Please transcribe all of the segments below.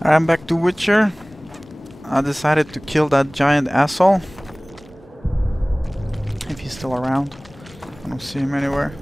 I'm back to Witcher. I decided to kill that giant asshole. If he's still around. I don't see him anywhere.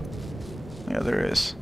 Yeah, there is.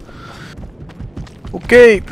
Okay.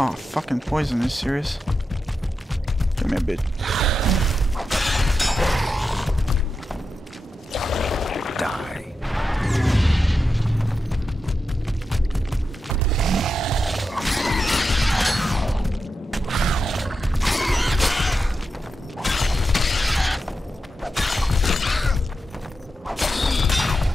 Oh, fucking poison, you serious? Give me a bit. Die.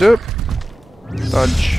Doop. Dodge.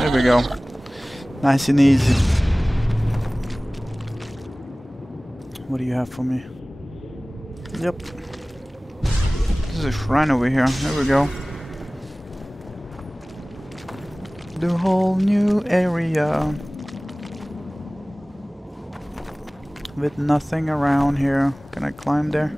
There we go. Nice and easy. What do you have for me? Yep. There's a shrine over here. There we go. The whole new area. With nothing around here. Can I climb there?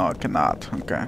No, I cannot. Okay.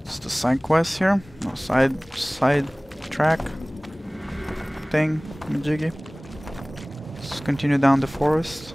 It's the side quest here. No side side track thing, Majiggy. Let's continue down the forest.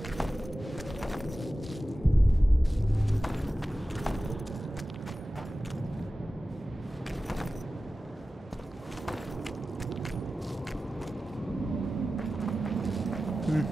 Hmm.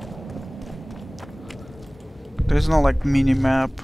There's no like mini map.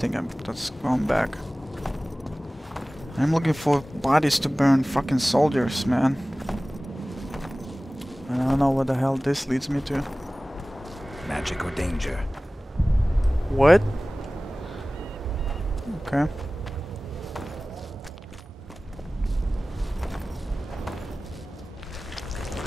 I think I'm that's going back. I'm looking for bodies to burn fucking soldiers, man. I don't know what the hell this leads me to. Magic or danger? What? Okay.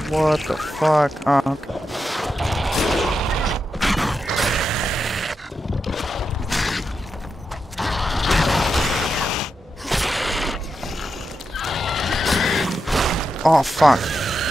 What the fuck? Ah, okay. Oh fuck.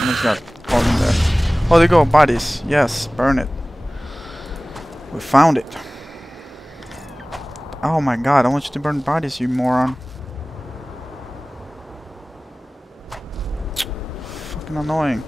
Almost got caught in there. Oh, there go, bodies. Yes, burn it. We found it. Oh my god, I want you to burn bodies, you moron. Fucking annoying.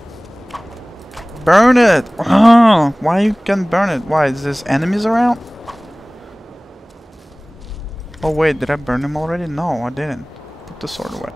Burn it! Oh, why you can't burn it? Why, is there enemies around? Oh wait, did I burn them already? No, I didn't. Put the sword away.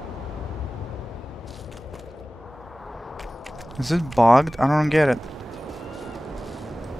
Is it bugged? I don't get it.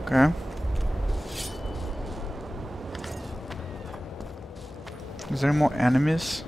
Okay. Is there more enemies?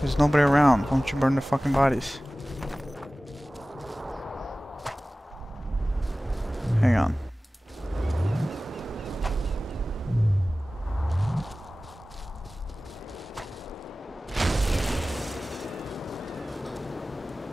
There's nobody around. Why don't you burn the fucking bodies?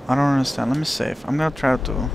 I don't understand. Let me save. I'm gonna try to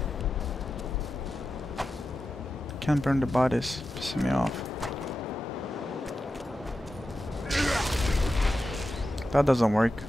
can't burn the bodies. Pissing me off. That doesn't work.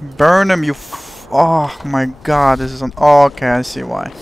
Burn them, you f Oh my god, this is an- Oh, okay, I see why.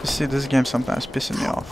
You see, this game sometimes pissing me off.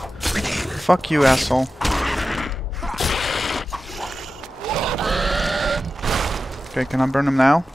Fuck you, asshole. Okay, can I burn them now?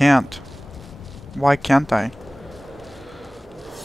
Can't. Why can't I?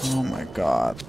Oh my god.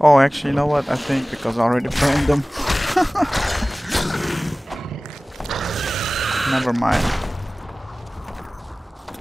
Oh, actually, you know what? I think because I already burned them. Never mind.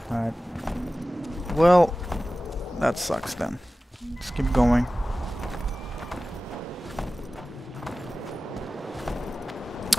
Alright. Well, that sucks then. Let's keep going.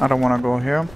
I don't want to go here.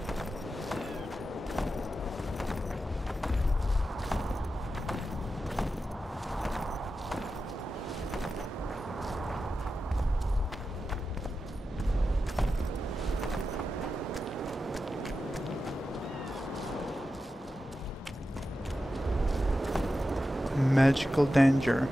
Magical danger.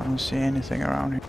I don't see anything around here.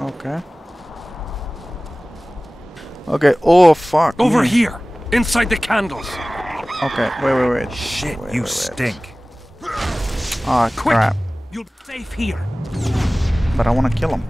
Okay. Okay, oh fuck. Over me. here, inside the candles. Okay, wait, wait, wait. Shit, Wait, you wait, wait. stink. Ah, Quick! crap. You'll be safe here. But I want to kill him.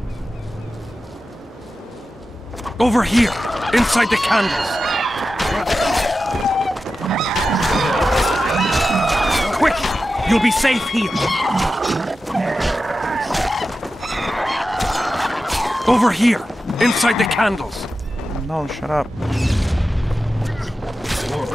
Over here, inside the candles. Quick! You'll be safe here. Over here, inside the candles. No, shut up.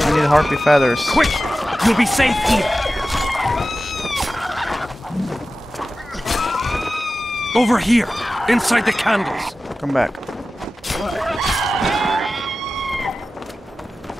I need harpy feathers. Quick! You'll be safe here. Over here, inside the candles. Come back.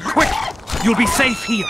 Quick! You'll be safe here.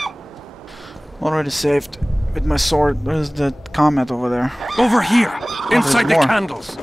Already saved with my sword. There's the comet over there. Over here, oh, inside the more. candles.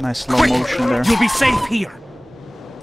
Nice slow Quick! motion there. You'll be safe here.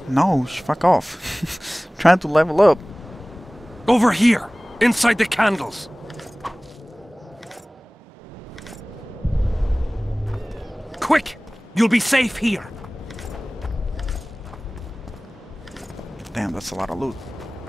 No, fuck off. Trying to level up. Over here, inside the candles. Quick! You'll be safe here. Damn, that's a lot of loot.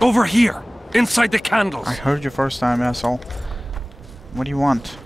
Over here, inside the candles. I heard you first time, asshole. What do you want?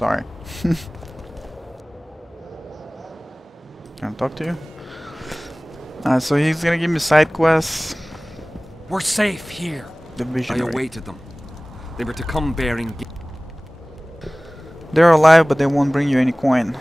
Sorry. Can I talk to you? Uh, so he's gonna give me side quests. We're safe here. The visionary. I awaited them. They were to come bearing. gi- They're alive, but they won't bring you any coin.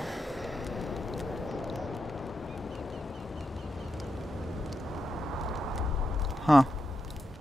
Huh.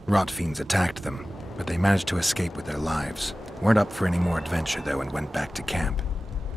Rot fiends attacked them, but they managed to escape with their lives. Weren't up for any more adventure though and went back to camp.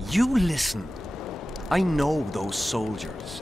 You listen. I know those soldiers.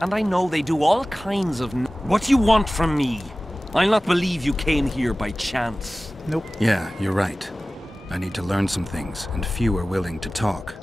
And I know they do all kinds of... n- What you want from me? I'll not believe you came here by chance. Nope. Yeah, you're right. I need to learn some things, and few are willing to talk.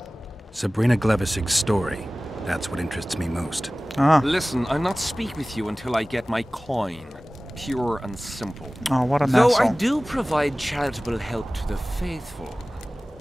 Sabrina Glevissig's story, that's what interests me most. Ah. Listen, I'll not speak with you until I get my coin. Pure and simple. Oh, what an Though asshole. I do provide charitable help to the faithful.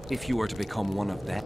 If you were to become one of them.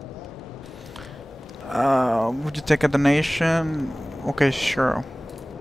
Uh, would you take a donation? Okay, sure.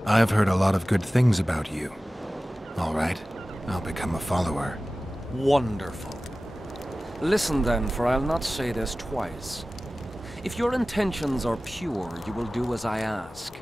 I've heard a lot of good things about you. All right, I'll become a follower. Wonderful. Listen then, for I'll not say this twice. If your intentions are pure, you will do as I ask.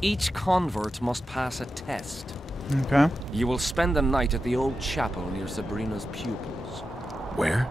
Each convert must pass a test. Okay. You will spend the night at the old chapel near Sabrina's pupils. Where?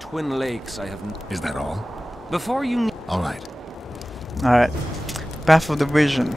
Twin Lakes, I have... N Is that all? Before you... All right. Alright. Path of the Vision.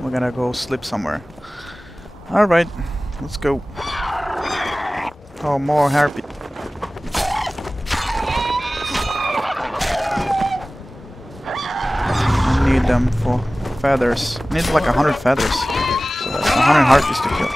We're gonna go sleep somewhere. Alright. Let's go. Oh, more harpy. I need them for feathers. I need like a hundred feathers. So that's a hundred harpies to kill.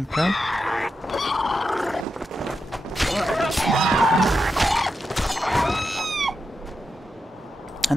Okay.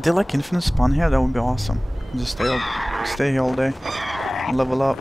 They like infinite spawn here, that would be awesome. Just stay stay here all day. Level up.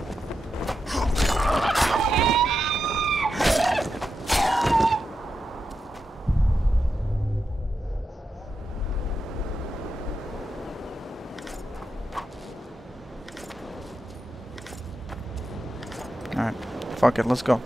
Alright, fuck it, let's go.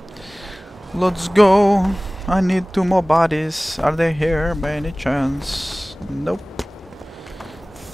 Let's go. I need two more bodies. Are they here by any chance? Nope.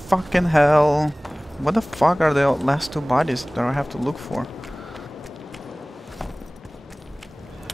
Fucking hell. What the fuck are the last two bodies that I have to look for?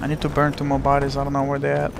I need to burn two more bodies. I don't know where they're at.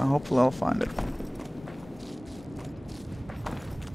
Hopefully I'll find it.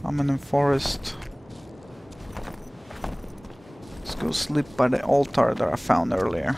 I'm in the forest. Let's go sleep by the altar that I found earlier.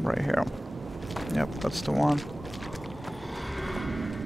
Right here. Yep, that's the one.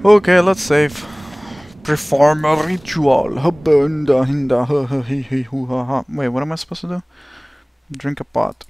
Okay, let's save. Perform a ritual. Wait, what am I supposed to do? Drink a pot.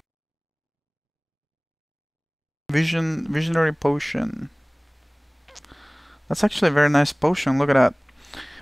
Vision visionary potion. That's actually a very nice potion. Look at that.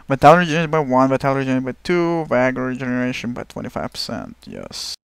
Vitality regeneration by 1, vitality regeneration by 2, Viagra regeneration by 25%. Yes.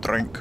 Drink.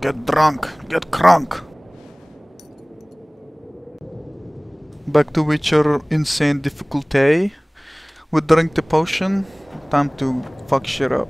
Get drunk. Get crunk. Back to Witcher insane difficulty. We drink the potion. Time to fuck shit up.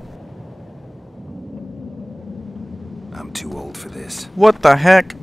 I'm too old for this. What the heck?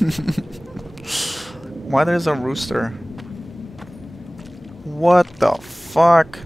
Why there's a rooster? What the fuck?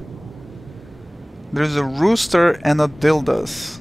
There's a rooster and a dildos.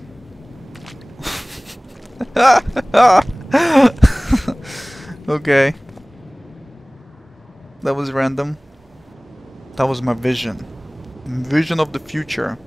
okay. That was random. That was my vision. Vision of the future.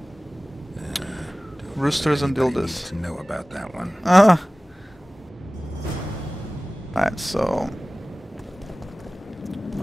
Roosters and dildos. know about that one. Ah. Alright, so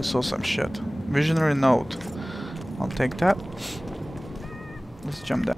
we saw some shit. Visionary note. I'll take that. Let's jump down.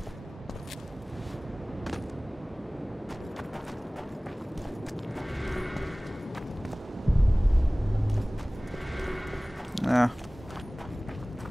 Yeah.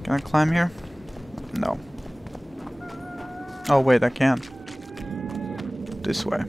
Can I climb here? No. Oh wait, I can. This way.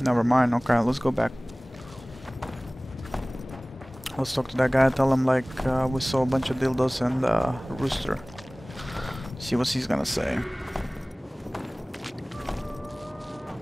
Never mind. Okay, let's go back. Let's talk to that guy. Tell him like uh, we saw a bunch of dildos and uh, rooster. See what he's gonna say.